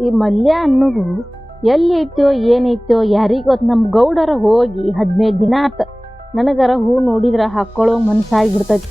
ಈ ಮಲ್ಯ ಅನ್ನೋದು ಎಲ್ಲಿ ಐತೋ ಏನೈತೋ ಯಾರಿಗ್ ಗೊತ್ತು ನಮ್ಮ ಗೌಡರ ಹೋಗಿ ಹದಿನೈದು ದಿನ ಆತ. ನನಗರ ಹೂ ನೋಡಿದ್ರೆ ಹಾಕೊಳ್ಳೋ ಮನಸ್ಸಾಗಿಬಿಡ್ತೈತಿ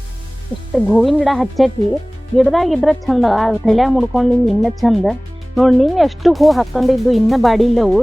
ಎಷ್ಟು ಗೋವಿನ ಗಿಡ ಹಚ್ಚೈತಿ, ಗಿಡದಾಗ ಇದ್ರ ಚಂದ, ಆ ತಲ್ಯಾಗ ಮುಡ್ಕೊಂಡಿದ್ದು ಇನ್ನೂ ಚಂದ. ನೋಡಿ ನಿನ್ನೆ ಎಷ್ಟು ಹೂ ಹಾಕೊಂಡಿದ್ದು, ಇನ್ನೂ ಬಾಡಿಲ್ಲವು.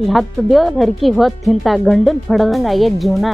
ಈ ಹತ್ತು ದೇವ್ರ ಹರಕಿ ಹೊತ್ತು ಇಂಥ ಗಂಡನ ಪಡೆದಂಗೆ ಆಗ್ಯದ ಜೀವನ.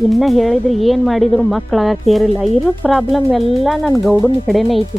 ಇನ್ನೂ ಹೇಳಿದ್ರೆ ಏನು ಮಾಡಿದ್ರು ಮಕ್ಕಳಾಗ ತೇರಿಲ್ಲ ಇರೋ ಪ್ರಾಬ್ಲಮ್ ಎಲ್ಲ ನನ್ನ ಗೌಡನ ಕಡೆನೇ ಐತಿ.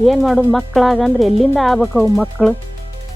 ಏನು ಮಾಡೋದು ಮಕ್ಕಳಾಗಂದ್ರೆ ಎಲ್ಲಿಂದ ಆಗ್ಬೇಕು ಅವು ಮಕ್ಕಳು?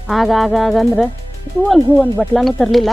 ಆಗ ಆಗ ಆಗಂದ್ರೆ ಹೂ ಒಂದು ಹೂ ಒಂದು ಬಟ್ಲನೂ ತರಲಿಲ್ಲ.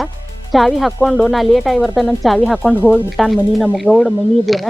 ಚಾವಿ ಹಾಕ್ಕೊಂಡು ನಾ ಲೇಟಾಗಿ ಬರ್ತಾನೆ ನಾನು ಚಾವಿ ಹಾಕ್ಕೊಂಡು ಹೋಗಿಬಿಟ್ಟಾನ ಮನೆ, ನಮ್ಮ ಗೌಡ ಮನಿ ಇದೇನ.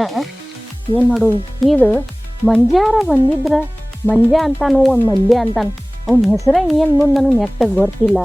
ಏನು ಮಾಡೋದು? ಇದು ಮಂಜಾರ ಬಂದಿದ್ರೆ ಮಂಜ ಅಂತಾನು ಒಂದು ಮಲ್ಯ ಅಂತಾನ. ಅವ್ನ ಹೆಸರೇ ಏನು ಮುಂದೆ ನನಗೆ ನೆಟ್ಟಾಗ ಗೊತ್ತಿಲ್ಲ.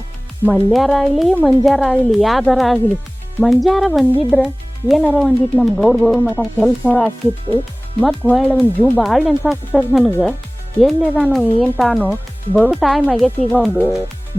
ಮಲ್ಯಾರಾಗಲಿ ಮಂಜಾರ ಆಗಲಿ ಯಾವ್ದಾರ ಆಗಲಿ. ಮಂಜಾರ ಬಂದಿದ್ರೆ ಏನಾರ ಒಂದಿಟ್ಟು ನಮ್ಮ ಗೌಡ ಗೌಡ ಮಟ್ಟ ಕೆಲಸ ಆಗ್ತಿತ್ತು. ಮತ್ತು ಹೊಳ್ಳಿ ಒಂದು ಜೂ ಭಾಳ ನೆನ್ಸಾಕ್ತದೆ ನನಗೆ. ಎಲ್ಲಿದಾನು ಏನು ತಾನು ಬರೋ ಟೈಮ್ ಆಗೈತಿ ಈಗ ಒಂದು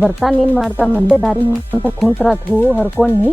ಬರ್ತಾನೆ, ಏನು ಮಾಡ್ತಾನೆ ಮಂದೆ ದಾರಿ ಅಂತ ಕುಂತ್ರಾತ್, ಹೂ ಹರ್ಕೊಂಡು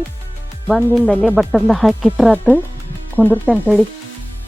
ಬಂದಿಂದ ಅಲ್ಲೇ ಹಾಕಿಟ್ರಾತ್, ಕುಂದಿರ್ತೇನೆ ತಡಿ.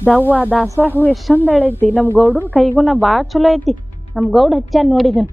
ದವ್ವ, ದಾಸವಾಳ ಹೂ ಎಷ್ಟು ಚಂದ ಹೇಳೈತಿ ನಮ್ಮ ಗೌಡನ ನಾ ಭಾಳ ಚಲೋ ಐತಿ. ನಮ್ಮ ಗೌಡ ಹಚ್ಚಾನ ನೋಡಿದನ್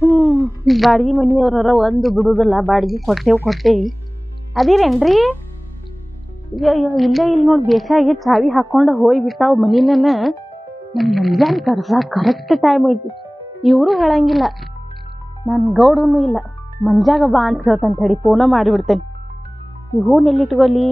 ಹ್ಞೂ ಬಾಡ್ಗಿ ಮನಿಯವ್ರ ಒಂದು ಬಿಡುದಿಲ್ಲ, ಬಾಡ್ಗಿ ಕೊಟ್ಟೇವು ಕೊಟ್ಟೇವಿ ಅದಿರೇನ್ರಿ? ಅಯ್ಯೋ ಇಲ್ಲೇ ಇಲ್ಲಿ ನೋಡಿ ಬೇಸಾಗಿ ಚಾವಿ ಹಾಕೊಂಡು ಹೋಗ್ಬಿಟ್ಟಾವ ಮನಿನ ನಮ್ಮ ಮಂಜಾನ್ ಕರ್ಸ ಕರೆಕ್ಟ್ ಟೈಮ್ ಐತಿ. ಇವರು ಹೇಳಂಗಿಲ್ಲ. ನನ್ನ ಗೌಡನು ಇಲ್ಲ. ಮಂಜಾಗ ಬಾ ಅಂತ ಹೇಳ್ತಂತ ಹೇಳಿ ಫೋನ ಮಾಡಿಬಿಡ್ತೇನೆ. ಈ ಹೂ ಎಲ್ಲಿಟ್ಕೊಲಿ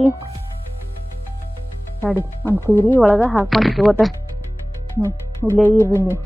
ತಡಿ, ಒಂದು ಸೀರೆ ಒಳಗೆ ಹಾಕೊಂಡು ಇಟ್ಕೋತ ಹ್ಞೂ ಇಲ್ಲೇ ಇರ್ರಿ ನೀವು.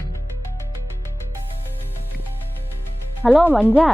ಹಲೋ ಮಂಜಾ?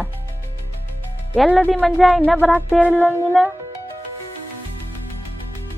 ಎಲ್ಲದಿ ಮಂಜ, ಇನ್ನ ಬರಾಕ್ತೇರಿಲ್ಲ ನೀನು?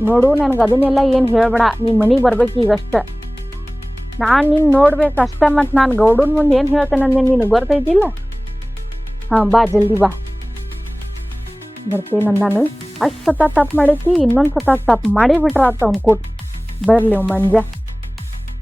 ನೋಡು, ನನಗೆ ಅದನ್ನೆಲ್ಲ ಏನು ಹೇಳ್ಬೇಡ. ನೀನು ಮನೆಗೆ ಬರ್ಬೇಕು ಈಗಷ್ಟೇ ನಾನು ನಿನ್ನ ನೋಡ್ಬೇಕು ಅಷ್ಟ ಮತ್ತು ನಾನು ಗೌಡನ ಮುಂದೆ ಏನು ಹೇಳ್ತೇನೆ ಅಂದೇನು ನಿನಗೆ ಗೊತ್ತೈತಿಲ್ಲ ಹಾಂ, ಬಾ ಜಲ್ದಿ ಬಾ. ಬರ್ತೇನೆ ನಾನು. ಅಷ್ಟು ಸತ ತಪ್ಪು ಮಾಡೈತಿ, ಇನ್ನೊಂದು ಸತ ತಪ್ಪು ಮಾಡಿ ಬಿಟ್ರ ಆತ ಅವ್ನು ಕೊಟ್ಟು ಬರಲಿ ಅವ್ ಮಂಜ.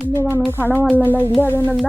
ಇಲ್ಲೇ ನಾನು ಕಾಣವಲ್ಲ ಇಲ್ಲೇ ಅದೇನಂದ?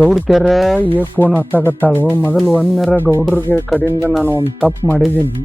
ಗೌಡ್ತ್ಯಾರ ಈಗ ಫೋನ್ ಹತ್ತಾಕತ್ತಾಳು ಮೊದಲು ಒಂದರ ಗೌಡ್ರಿಗೆ ಕಡೆಯಿಂದ ನಾನು ಒಂದು ತಪ್ಪು ಮಾಡಿದ್ದೀನಿ.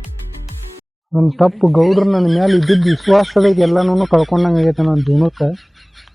ಒಂದು ತಪ್ಪು ಗೌಡ್ರು ನನ್ನ ಮ್ಯಾಲ ಇದ್ದಿದ್ದ ವಿಶ್ವಾಸದಾಗ ಎಲ್ಲನೂ ಕಳ್ಕೊಂಡಂಗೆ ಆಗೈತೆ ನನ್ನ ಜೀವನಕ್ಕೆ.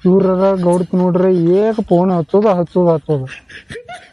ಇವ್ರರ ಗೌಡ್ತಿ ನೋಡ್ರಿ ಏಕ ಫೋನ್ ಹಚ್ಚೋದು ಹಚ್ಚೋದು ಹಚ್ಚೋದು.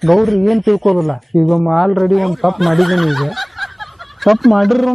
ಗೌಡ್ರು ಏನು ತಿಳ್ಕೋದಿಲ್ಲ ಈಗ ಆಲ್ರೆಡಿ ಒಂದು ತಪ್ಪು ಮಾಡಿದ್ದೀನಿ ಈಗ. ತಪ್ಪು ಮಾಡಿದ್ರು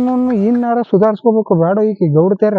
ಇನ್ನಾರ ಸುಧಾರಿಸ್ಕೋಬೇಕು ಬೇಡ ಈಗ ಗೌಡ್ತ್ಯಾರ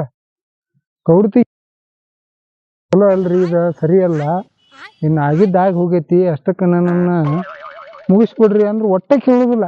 ಗೌಡ್ತಿ ಚಲೋ ಅಲ್ರಿ ಈಗ, ಸರಿ ಅಲ್ಲ. ಇನ್ನು ಆಗಿದ್ದಾಗ ಹೋಗೈತಿ, ಅಷ್ಟಕ್ಕೆ ನನ್ನನ್ನು ಮುಗಿಸ್ಬಿಡ್ರಿ ಅಂದ್ರೆ ಒಟ್ಟೆ ಕೇಳೋದಿಲ್ಲ.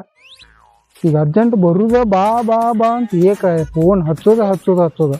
ಈಗ ಅರ್ಜೆಂಟ್ ಬರುದ, ಬಾ ಬಾ ಬಾ ಅಂತ ಏಕ ಫೋನ್ ಹಚ್ಚೋದ ಹಚ್ಚೋದ ಹಚ್ಚೋದ.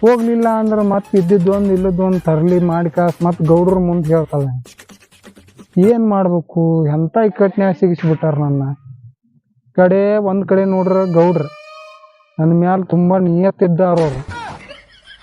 ಹೋಗ್ಲಿಲ್ಲ ಅಂದ್ರೆ ಮತ್ತೆ ಇದ್ದಿದ್ದು ಒಂದು, ಇಲ್ಲದ್ದು ತರಲಿ ಮಾಡಿ ಕಾಸ್ ಮತ್ತೆ ಗೌಡ್ರ ಮುಂದೆ ಹೇಳ್ತಾಳೆ ಏನು ಮಾಡ್ಬೇಕು? ಎಂಥ ಇಕ್ಕಟ್ನ್ಯಾಗ ಸಿಗಿಸ್ಬಿಟ್ಟಾರ ನನ್ನ? ಕಡೆ, ಒಂದು ಕಡೆ ನೋಡ್ರ ಗೌಡ್ರ. ನನ್ನ ಮ್ಯಾಲೆ ತುಂಬ ನಿಯತ್ತಿದ್ದಾರ ಅವರು.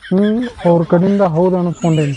ಹ್ಞೂ ಅವ್ರ ಕಡೆಯಿಂದ ಹೌದು ಅನ್ಸ್ಕೊಂಡೇನಿ.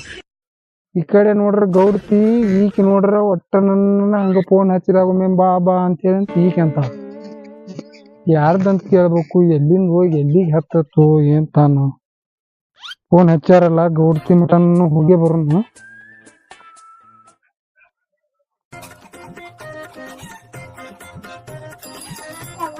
ಈ ಕಡೆ ನೋಡ್ರ ಗೌಡ್ತಿ, ಈಕೆ ನೋಡ್ರ ಒಟ್ಟ ನನ್ನ ಹಂಗ ಫೋನ್ ಹಚ್ಚಿದಾಗ ಒಮ್ಮೆ ಬಾ ಬಾ ಅಂತೇಳಿ ಅಂತ ಈಕೆ ಅಂತ ಯಾರ್ದಂತ ಕೇಳ್ಬೇಕು ಎಲ್ಲಿಂದ ಹೋಗಿ ಎಲ್ಲಿಗೆ ಹತ್ತತ್ತು ಏನ್ ತಾನು ಫೋನ್ ಹಚ್ಚಾರಲ್ಲ ಗೌಡ್ತಿ ಮಟನ್ನು ಹೋಗಿ ಬರೋನು.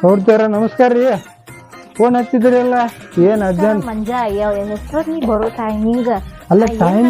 ನೋಡ್ತಾರ ನಮಸ್ಕಾರ ರೀ. ಫೋನ್ ಹಚ್ಚಿದ್ರಲ್ಲ ಏನ್ ಅರ್ಜೆಂಟ್? ಮಂಜ ಹೆಸರು ನೀ ಬರೋ ಟೈಮಿಂಗ್ ಅಲ್ಲ ಟೈಮ್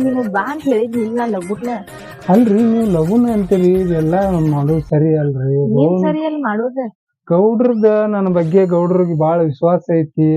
ನೀನು? ಬಾ ಅಂತ ಹೇಳಿದ್ನಿ ಇಲ್ಲ ಲಗುಟ್ನ ಅಲ್ರಿ ನೀವು ಲಗುನ ಅಂತೀರಿ ಇದೆಲ್ಲ ಮಾಡೋದು ಸರಿ ಅಲ್ರಿ. ಏನ್ ಸರಿಯಲ್ಲಿ ಮಾಡೋದು? ಗೌಡ್ರದ ನನ್ನ ಬಗ್ಗೆ ಗೌಡ್ರಿಗೆ ಬಾಳ ವಿಶ್ವಾಸ ಐತಿ.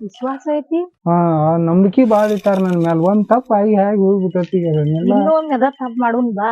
ವಿಶ್ವಾಸ ಐತಿ? ಹಾ ಆ ನಂಬಿಕೆ ಬಾಳ ಇಟ್ಟಾರ ನನ್ನ ಮ್ಯಾಲ. ಒಂದ್ ತಪ್ಪ ಆಗಿ ಹೇಗೆ ಹೋಗ್ಬಿಟ್ಟಿ ಈಗ ಅದನ್ನೆಲ್ಲ. ಅದ ತಪ್ಪ ಮಾಡು ಬಾ.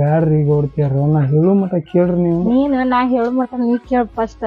ಬ್ಯಾಡ್ರಿ ಗೌಡ್ತಿಯಾರ ನಾ ಹೇಳು ಮಟ ಕೇಳ್ರಿ ನೀವು. ನೀನು ನಾ ಹೇಳು ಮಟ್ಟ ನೀ ಕೇಳ ಫಸ್ಟ್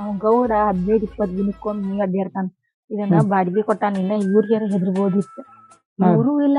ಅವ್ ಗೌಡ ಹದಿನೈದು ಇಪ್ಪತ್ತು ದಿನಕ್ಕೊಮ್ಮೆ ನೀ ಅಡ್ಡಿರ್ತಾನ ಇದನ್ನ ಬಾಡಿಗೆ ಕೊಟ್ಟಾನ ಇನ್ನ ಇವ್ರಿಗೆ ಹೆದರ್ಬೋದಿತ್ತು. ಇವರು ಇಲ್ಲ.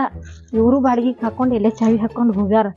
ಇವರು ಬಾಡಿಗೆ ಹಾಕೊಂಡು ಎಲ್ಲೇ ಚಳಿ ಹಾಕೊಂಡು ಹೋಗ್ಯಾರ.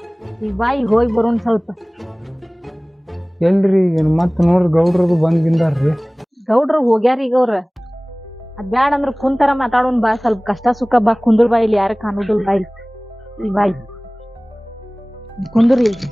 ಈಗ ಬಾಯಿ ಹೋಗಿ ಬರೋನ್ ಸ್ವಲ್ಪ. ಎಲ್ರಿ ಈಗ ಮತ್ ನೋಡ್ರಿ ಗೌಡ್ರದು ಬಂದ್ ಗಿಂದಾರ್ರಿ ಗೌಡ್ರು ಹೋಗ್ಯಾರ ಈಗ ಅವ್ರ. ಅದ್ ಬ್ಯಾಡ ಅಂದ್ರ ಕುಂತಾರ ಮಾತಾಡೋನ್ ಬಾ ಸ್ವಲ್ಪ ಕಷ್ಟ ಸುಖ ಬಾ ಕುಂದ್ರ ಬಾ ಇಲ್ಲಿ ಯಾರ ಕಾಣುದಿಲ್ಲ ಬಾ ಇಲ್ಲಿ. ಈ ಬಾಯಿ ಕುಂದ್ರಿ ಇಲ್ಲಿ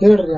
ಹೇಳ್ರಿ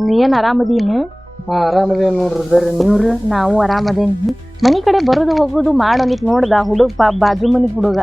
ನೀ ಏನ್ ಆರಾಮದೀನಿ ಹಾ ಆರಾಮದೇ ನೋಡ್ರಿ ಬರ್ರಿ ನೀವ್ರಿ? ನಾವು ಆರಾಮದೇನಿ ಮನಿ ಕಡೆ ಬರೋದು ಹೋಗೋದು ಮಾಡೋನಿಕ್ ನೋಡ್ದ ಹುಡುಗ ಪಾ ಬಾಜು ಮನಿ ಹುಡುಗ.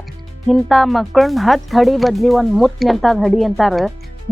ಇಂತ ಮಕ್ಕಳನ್ನ ಹತ್ ಹಡಿ ಬದ್ಲಿ ಒಂದ್ ಮುತ್ ನಿಂತ ಹಡಿ ಅಂತಾರ.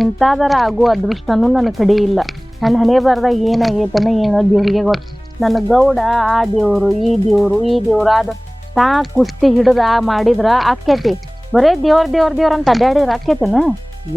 ಇಂಥದರ ಆಗೋ ಅದೃಷ್ಟನೂ ನನ್ನ ಕಡೆ ಇಲ್ಲ. ನನ್ನ ಹಣೆ ಬರ್ದಾಗ ಏನಾಗೈತನ ಏನೋ ದೇವ್ರಿಗೆ ಗೊತ್ತು. ನನ್ನ ಗೌಡ ಆ ದೇವರು ಈ ದೇವರು ಈ ದೇವ್ರು ಅದು ತಾ ಕುಸ್ತಿ ಹಿಡ್ದ ಮಾಡಿದ್ರ ಆಕೈತಿ. ಬರೇ ದೇವ್ರ ದೇವ್ರ ದೇವ್ರ ಅಂತ ಅಡ್ಡಾಡಿದ್ರ ಆಕ್ಕೇತನ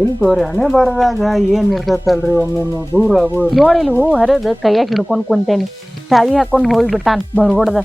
ಇಲ್ಲಿ ತೋರಿ ಹಣೆ ಬರದಾಗ ಏನ್ ಇರ್ತೈತಲ್ರಿ ಒಮ್ಮೆ ದೂರ ಆಗೋ. ನೋಡಿಲ್ ಹೂ ಹರಿದು ಕೈಯಾಗ ಹಿಡ್ಕೊಂಡ್ ಕುಂತೇನಿ. ಸಾವಿ ಹಾಕೊಂಡ್ ಹೋಗ್ಬಿಟ್ಟಾನ್ ಬರ್ಗೊಡ್ದ.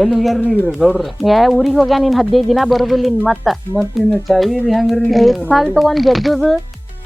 ಎಲ್ಲಿ ಹೋಗ್ಯಾರ್ರಿ ಈಗ ಗೌಡ್ರ? ಏ ಊರಿಗೆ ಹೋಗ್ಯಾನ ಇನ್ ಹದಿನೈದು ದಿನ ಬರುದಿಲ್ಲ ಇನ್ ಮತ್ತ. ಮತ್ ಇನ್ನು ಚಾವಿ ಹೆಂಗ್ರಿ? ಸಾಲ್ ತಗೊಂಡ್ ಜಜ್ಜುದು.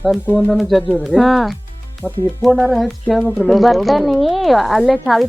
ಅಲ್ಲಿ ತಗೊಂಡನು ಜಜ್ಜುದ್ರಿ ಹಾ. ಮತ್ತೆ ಇಟ್ಕೊಂಡಾರ ಹೆಚ್ಚು ಕೇಳ್ಬೇಕ್ರಿ ಬರ್ತೇನಿ ಅಲ್ಲೇ ಚಾವಿ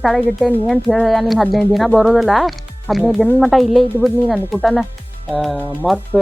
ನೀ ಅಂತ ಹೇಳ ನೀನ್ ಹದಿನೈದು ದಿನ ಬರೋದಿಲ್ಲ. ಹದಿನೈದು ದಿನ ಮಟ ಇಲ್ಲೇ ಇದ್ಬಿಡ್ ನೀನ್ ಅಂದ್ ಕುಟನ ಮತ್ತ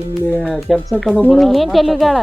ಇಲ್ಲಿ ಕೆಲ್ಸಕ್ಕೆ ನಿನ್ ಏನ್ ತೆಲಿಗಾಳ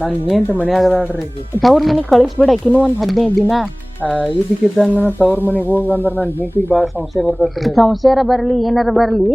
ನನ್ ಏನ್ ಮನ್ಯಾಗ ಅದಾಳ್ರಿ ಈಗ. ತವ್ರ ಮನಿಗ್ ಕಳಿಸ್ಬಿಡ ಆಕಿನೂ ಒಂದ್ ಹದಿನೈದು ದಿನ. ಆ, ಇದಕ್ಕಿದ್ದಂಗ ತವ್ರ ಮನೆಗೆ ಹೋಗ ಅಂದ್ರೆ ನನ್ನ ಹೆಂಡತಿಗೆ ಭಾಳ ಸಮಸ್ಯೆ ಬರ್ತೈತೆ ಸಂಸಾರ ಬರಲಿ ಏನಾರ ಬರಲಿ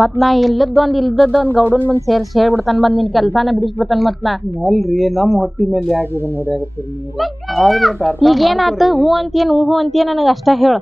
ಮತ್ ನಾ ಇಲ್ಲದ ಒಂದ್ ಇಲ್ದದ ಒಂದ್ ಗೌಡನ್ ಮುಂದ್ ಸೇರ್ಸ್ ಹೇಳ್ಬಿಡ್ತಾನ ಬಂದ್ ನಿನ್ ಕೆಲ್ಸಾನ ಬಿಡಿಸ್ಬಿಡ್ತಾನ ಮತ್ ನಾ. ಅಲ್ರಿ ನಮ್ ಹೊಟ್ಟಿ ಮೇಲೆ ಯಾಕೆ ಇದನ್ನ ಹೊಡ್ಯಾಕತ್ತೀರಿ ನೀವು? ಆದ್ರೆ ಒಟ್ ಅರ್ಥ ಈಗ ಏನಾತ ಹೂ ಅಂತೀಯನ್ ಹೂ ಅಂತೀಯ ನನಗ ಅಷ್ಟ ಹೇಳ.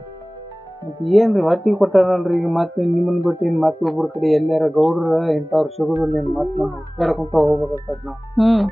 ಮತ್ತ್ ಏನ್ರಿ ಹೊಟ್ಟಿ ಕೊಟ್ಟಾರಲ್ರಿ ಈಗ ಮತ್ತೆ ನಿಮ್ಮನ್ ಬಿಟ್ಟು ಇನ್ ಮತ್ತೆ ಒಬ್ರ ಕಡೆ ಎಲ್ಲಾರ ಗೌಡ್ರ ಇಂಥವ್ರು ಸಿಗುದಿಲ್ಲ ಇನ್ ಮತ್ತೆ ಕರ್ಕೊಂತ ಹೋಗ್ಬೇಕಾಗ್ತದ ನಾವ್. ಹ್ಮ್.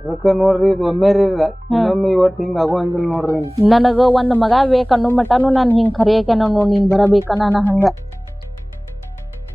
ಅದಕ್ಕ ನೋಡ್ರಿ ಇದು ಒಮ್ಮೆರಿ ಇನ್ನೊಮ್ಮೆ ಇವತ್ತು ಹಿಂಗ ಆಗುವಂಗಿಲ್ಲ ನೋಡ್ರಿ ನನಗ ಒಂದ್ ಮಗ ಬೇಕನ್ನೋ ಮಟನು ನಾನು ಹಿಂಗ್ ಕರಿಯಕ್ಕೆ ನೋಡ್ ನೀನ್ ಬರಬೇಕ ನಾನು ಹಂಗ.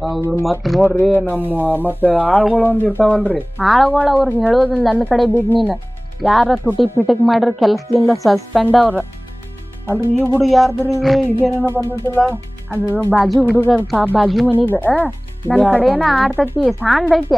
ಹೌದು ಮತ್ ನೋಡ್ರಿ ನಮ್ಮ ಮತ್ತ ಆಳ್ಗಳು ಒಂದ್ ಇರ್ತಾವಲ್ರಿ. ಆಳುಗಳ ಅವ್ರಿಗೆ ಹೇಳೋದನ್ನ ನನ್ನ ಕಡೆ ಬಿಡ್ ನೀನ್. ಯಾರ ತುಟಿ ಪಿಟಕ್ ಮಾಡ್ರ ಕೆಲಸದಿಂದ ಸಸ್ಪೆಂಡ್ ಅವ್ರ. ಅಲ್ರಿ ಈ ಹುಡುಗ ಯಾರ್ದ್ರಿ ಇದು ಇಲ್ಲೇನ ಬಂದಿದ್ದಿಲ್ಲ? ಅದು ಬಾಜು ಹುಡುಗ ಪಾಪ ಬಾಜು ಮನಿದ. ನನ್ ಕಡೆನ ಆಡ್ತೈತಿ ಸಾಂದೈತಿ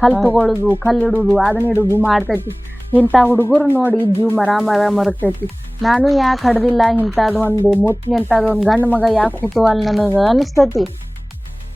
ಕಲ್ ತಗೊಳುದು ಕಲ್ ಇಡುದು ಅದನ್ನ ಇಡುದು ಮಾಡ್ತೈತಿ. ಇಂಥ ಹುಡುಗರು ನೋಡಿ ಜೀವ ಮರ ಮರ ಮರಗ್ತೈತಿ ನಾನು ಯಾಕೆ ಹಡ್ದಿಲ್ಲ ಇಂಥದ್ ಒಂದು ಮುತ್ನಿ ಅಂತದ್ ಒಂದು ಗಂಡ ಮಗ ಯಾಕೆ ಹುಟ್ಟುವಲ್ ನನಗ ಅನಿಸ್ತೈತಿ.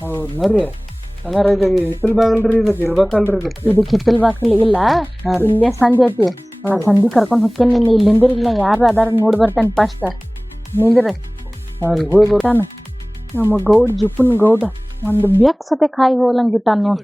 ಹೌದು ನೋಡ್ರಿ. ಹಂಗಾರ ಇದು ಹಿತ್ತಲ್ ಬಾಗಲ್ರಿ ಇರ್ಬೇಕಲ್ರಿ ಇದು ಬಾಗಲ್ ಬಾಕಲ್ ಇಲ್ಲ. ಇಲ್ಲೇ ಸಂಜೆ ಐತಿ. ಆ ಸಂಧಿ ಕರ್ಕೊಂಡ್ ಹೋಗ್ತೇನೆ ನಿನ್ನ ಇಲ್ಲಿ ನಿಂದಿರಿಲ್ಲ ಯಾರು ಅದಾರ ನೋಡಿ ಬರ್ತೇನೆ ಫಸ್ಟ್ ನಿಂದ್ರ. ಹೋಗಿ ಬರ್ತಾನೆ ನಮ್ಮ ಗೌಡ್ ಜುಪ್ಪನ್ ಗೌಡ. ಒಂದು ಬೆಕ್ ಸತೆ ಕಾಯಿ ಹೋಲಂಗ್ ಬಿಟ್ಟಾನ ನೋಡ್.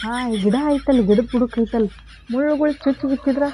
ಹಾ, ಈ ಗಿಡ ಐತಲ್ ಗಿಡದ ಬುಡಕ್ ಐತಲ್ ಮುಳ್ಳುಗಳು ಚುಚ್ಚಿ ಬಿಚ್ಚಿದ್ರ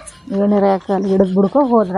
ಏನಾರ ಯಾಕಲ್ಲ ಗಿಡದ ಬುಡಕ ಹೋದ್ರ?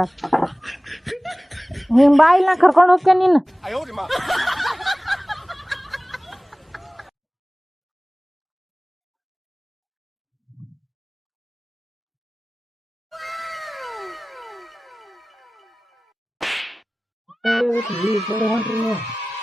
ಹಿಂಗ್ ಬಾ ಇಲ್ಲ ಕರ್ಕೊಂಡು ಹೋಗ್ತೇನೆ ನೀನು.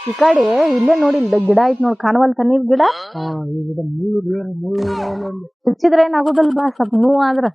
ಈ ಕಡೆ ಇಲ್ಲೇ ನೋಡಿ ಗಿಡ ಐತ್ ನೋಡ್ ಕಾಣವಲ್ ತನಿ ಗಿಡ? ಹಚ್ಚಿದ್ರ ಏನ್ ಆಗುದಲ್ ಬಾ ಸ್ವಲ್ಪ ನೋವು ಆದ್ರ.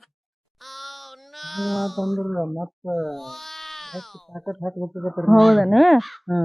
ಗೊತ್ತಾಗತ್ರಿ ಹೌದನ.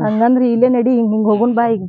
ಹಂಗಂದ್ರ ಇಲ್ಲೇ ನಡಿ ಹಿಂಗ್ ಹಿಂಗ್ ಹೋಗುನ್ ಬಾ ಈಗ.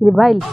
ಇಲ್ಲಿ ಬಾ ಇಲ್ಲಿ.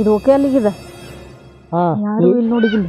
ಇದು ಓಕೆ ಅಲ್ಲಿಗಿದೆ? ಹಾ. ಯಾರು ಇಲ್ಲಿ ನೋಡಿದಿಲ್ಲ.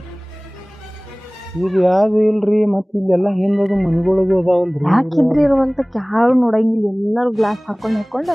ಈಗ ಯಾವ್ದು ಇಲ್ರಿ ಮತ್ ಇಲ್ಲೆಲ್ಲ ಹಿಂದದು ಮನಿಗಳದು ಅದಾವಲ್ರಿ ಯಾಕಿದ್ರಿ ಇರುವಂತ ಯಾರು ನೋಡಂಗಿಲ್ಲ ಎಲ್ಲಾರು ಗ್ಲಾಸ್ ಹಾಕೊಂಡ್ ಹಾಕೊಂಡ್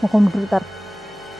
ಹಾಕೊಂಡ್ಬಿಟ್ಟಿರ್ತಾರ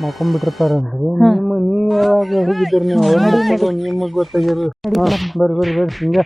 ಮಕ್ಕೊಂಡ್ಬಿಟ್ಟಿರ್ತಾರಲ್ರಿ ನಿಮ್ಮ ನೀವ್ ಯಾವಾಗ ಹೋಗಿದ್ದೀರಿ ನೀವು ಅವ್ರ ನಿಮಗ್ ಗೊತ್ತಾಗಿರು ಹಾ, ಬರ್ರಿ ಬರ್ರಿ ಬರ್ರಿ ಹಿಂಗ.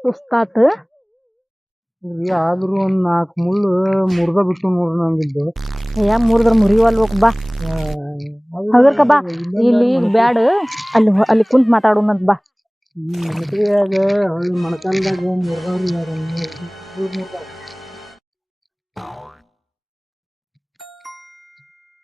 ಸುಸ್ತಾತ್ ಇಲ್ರಿ ಆದ್ರೂ ಒಂದ್ ನಾಲ್ಕು ಮುಳ್ಳು ಮುರ್ದ ಬಿಟ್ಟು ನೋಡ್ರಿ ನಂಗಿದ್ದು. ಯಾ ಮುರಿದ್ರ ಮುರಿವಲ್ವಕ್ ಬಾ. ಹಗರ್ಕ ಬಾ. ಇಲ್ಲಿ ಬ್ಯಾಡ. ಅಲ್ಲಿ ಅಲ್ಲಿ ಕುಂತ್ ಮಾತಾಡೋಣಂತ ಬಾ. ಮದ್ವೆಯಾಗ ಹೊಳ್ಳಿ ಮಣಕಾಲ್ದಾಗ ಮುರ್ದವ್ರಿ ಯಾರು.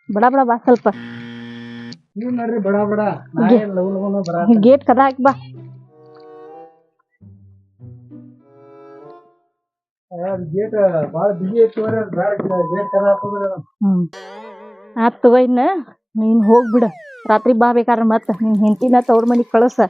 ಬಡ ಬಡ ಬಾ ಸ್ವಲ್ಪ. ನೀವ್ ನೋಡ್ರಿ ಬಡ ಬಡ. ಗೇಟ್ ಕದ ಹಾಕಿ ಬಾ. ಆತ್ ಇನ್ನ ನೀನ್ ಹೋಗ್ಬಿಡ ರಾತ್ರಿ ಬಾ ಬೇಕಾರ ಮತ್ತ ನಿನ್ ಹೆಂಡತಿನ ತವ್ರ ಮನಿಗ್ ಕಳಸ.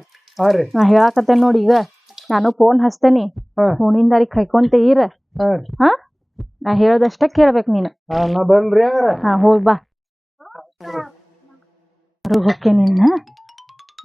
ನಾ ಹೇಳಾಕತ್ತೇನ್ ನೋಡಿ ಈಗ ನಾನು ಫೋನ್ ಹಚ್ತೇನಿ. ಹಾ. ಫೋನಿಂದಾರಿ ಕೈಕೊಂತ ಇರ. ಹಾ. ನಾ ಹೇಳದಷ್ಟ ಕೇಳ್ಬೇಕು ನೀನು. ಹಾ, ಹೋಗ್ ಬಾ. ಹೋಗ್ಕೆ ನಿನ್ನ.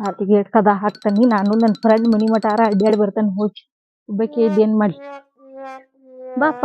ಆತಿಗೆ ಗೇಟ್ ಕದ ಹಾಕ್ತಾನಿ. ನಾನು ನನ್ನ ಫ್ರೆಂಡ್ ಮನಿ ಮಟಾರ ಅಡ್ಡಾಡಿ ಬರ್ತಾನೆ ಹೋಗಿ. ಒಬ್ಬಕ್ಕೆ ಇದೇನ್ ಮಾಡಿ? ಬಾಪ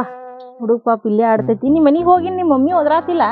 ಹುಡುಗ ಪಾಪ ಇಲ್ಲೇ ಆಡ್ತೈತಿ. ನೀ ಮನಿಗ್ ಹೋಗಿ ನಿಮ್ಮ ಮಮ್ಮಿ ಒದ್ರಾತಿಲ್ಲ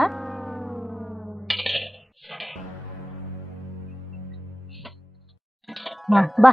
ಬಾ.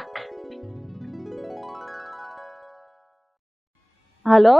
ಹಲೋ?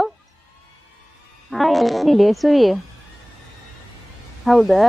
ಹಾ ಲೇಸುವಿ ಹೌದಾ?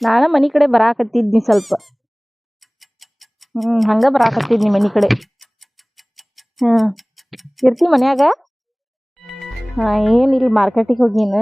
ನಾನ ಮನಿ ಕಡೆ ಬರಾಕತ್ತಿದ್ನಿ ಸ್ವಲ್ಪ. ಹ್ಮ್ ಹಂಗ ಬರಾಕತ್ತಿದ್ನಿ ಮನಿ ಕಡೆ. ಹ್ಮ್ ಇರ್ತಿ ಮನ್ಯಾಗ? ಹಾ ಇಲ್ಲಿ ಮಾರ್ಕೆಟಿಗೆ ಹೋಗಿನ?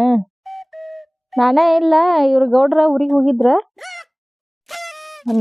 ನಾನೇ ಇಲ್ಲ, ಇವ್ರ ಗೌಡ್ರ ಊರಿಗೆ ಹೋಗಿದ್ರ.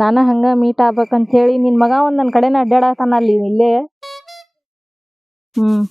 ನಾನು ಹಂಗೆ ಮೀಟ್ ಆಗ್ಬೇಕಂತೇಳಿ ನಿನ್ನ ಮಗ ಒಂದು ನನ್ನ ಕಡೆನ ಅಡ್ಡಾಡತಾನ ಅಲ್ಲಿ, ಇಲ್ಲೇ. ಹ್ಮ್.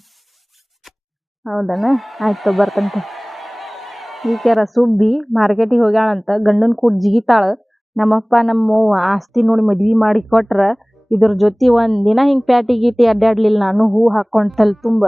ಹೌದನ? ಆಯ್ತು ಬರ್ತಂತೆ ಈಕೆರ ಸುಬ್ಬಿ ಮಾರ್ಕೆಟಿಗೆ ಹೋಗ್ಯಾಳಂತ, ಗಂಡನ ಕೂಡ ಜಿಗಿತಾಳ. ನಮ್ಮಪ್ಪ ನಮ್ಮ ಆಸ್ತಿ ನೋಡಿ ಮದ್ವೆ ಮಾಡಿ ಕೊಟ್ರ, ಇದ್ರ ಜೊತೆ ಒಂದ್ ದಿನ ಹಿಂಗ್ ಪ್ಯಾಟಿ ಗೀಟಿ ಅಡ್ಡಾಡ್ಲಿಲ್ಲ ನಾನು ಹೂ ಹಾಕೊಂಡ್ ತಲ್ ತುಂಬ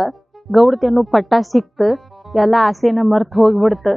ಗೌಡ್ತೇನು ಪಟ್ಟ ಸಿಕ್ತು, ಎಲ್ಲ ಆಸೆನ ಮರ್ತು ಹೋಗ್ಬಿಡ್ತು.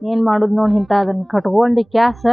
ಏನು ಮಾಡೋದು ನೋಡಿ ಇಂಥ ಅದನ್ನ ಕಟ್ಕೊಂಡು ಕ್ಯಾಸ,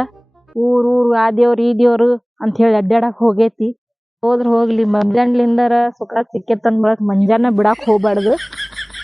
ಊರು ಊರು ಆ ದೇವ್ರು ಈ ದೇವ್ರು ಅಂತ ಹೇಳಿ ಅಡ್ಡಾಡಕ್ ಹೋಗೈತಿ. ಹೋದ್ರೆ ಹೋಗ್ಲಿ ಮಂಜಾನ್ಲಿಂದರ ಸುಖ ಸಿಕ್ಕೇತನ್ ಬಳಕ್ ಮಂಜಾನ ಬಿಡಾಕ್ ಹೋಗ್ಬಾರ್ದು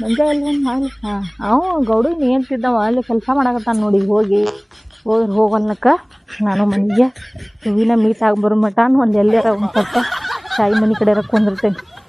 ಮಂಜ ಎಲ್ಲಿ ಮಾಡಿ ಹಾ, ಅವ ಗೌಡು ನಿಂತಿದ್ದವ ಅಲ್ಲಿ ಕೆಲಸ ಮಾಡಕತ್ತಾನ ನೋಡಿ ಹೋಗಿ. ಹೋದ್ರ ಹೋಗನ್ನಕ್ಕ ನಾನು ಮನೆಗೆ. ಹೂವಿನ ಮೀಟ್ ಆಗಿ ಬರೋ ಮಟ ಒಂದು ಎಲ್ಲಾರ ಒಂದು ಸ್ವಲ್ಪ ತಾಯಿ ಮನಿ ಕಡೆ ಕುಂದಿರ್ತೇನೆ.